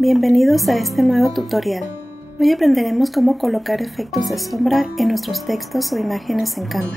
Bienvenidos a este nuevo tutorial. Hoy aprenderemos cómo colocar efectos de sombra en nuestros textos o imágenes en Canva.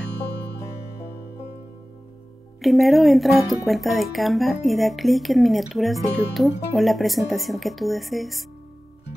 Primero entra a tu cuenta de Canva y da clic en miniaturas de YouTube o la presentación que tú desees.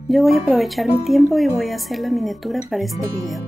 Yo voy a aprovechar mi tiempo y voy a hacer la miniatura para este video.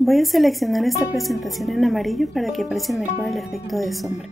Voy a seleccionar esta presentación en amarillo para que aprecie mejor el efecto de sombra.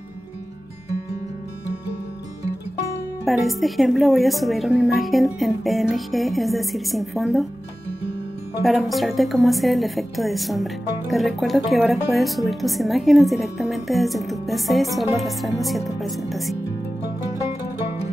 Para este ejemplo voy a subir una imagen en PNG, es decir, sin fondo, para mostrarte cómo hacer el efecto de sombra. Te recuerdo que ahora puedes subir tus imágenes directamente desde tu PC solo arrastrando hacia tu presentación.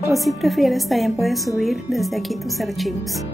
O si prefieres también puedes subir desde aquí tus archivos.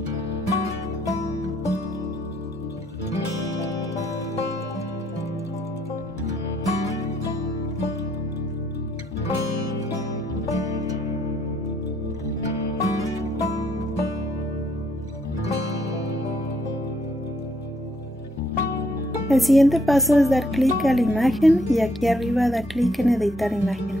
El siguiente paso es dar clic a la imagen y aquí arriba da clic en editar imagen.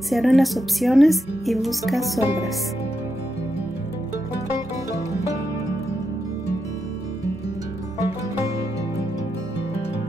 Se abren las opciones y busca sombras.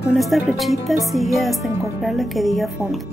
Con esta flechita sigue hasta encontrar la que diga fondo.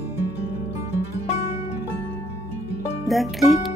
Da clic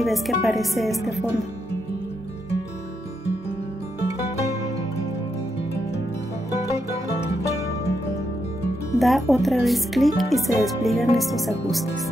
y ves que aparece este fondo. Da otra vez clic y se despliegan estos ajustes.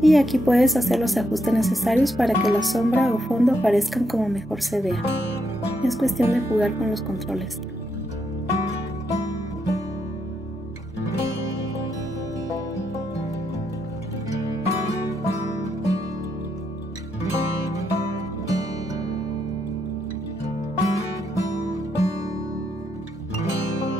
Y aquí puedes hacer los ajustes necesarios para que la sombra o fondo aparezcan como mejor se vea. Es cuestión de jugar con los controles.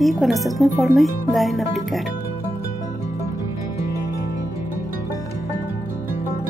Y cuando estés conforme da en aplicar.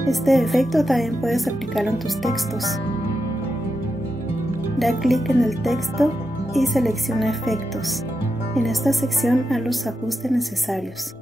Este efecto también puedes aplicarlo en tus textos. Da clic en el texto y selecciona efectos. En esta sección haz los ajustes necesarios.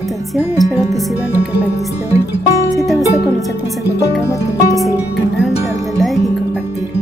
Atención y espero te sirva lo que aprendiste hoy. Si te gusta conocer consejos de cama, te invito a seguir mi canal, darle like y compartir.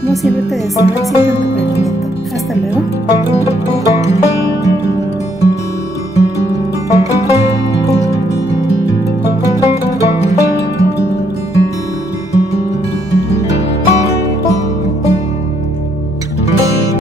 Como siempre te deseo éxito en tu emprendimiento. Hasta luego.